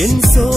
Denso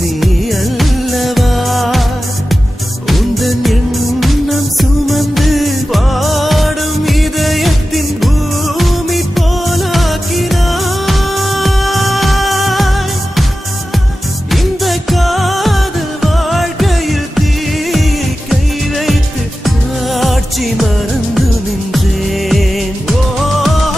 നീ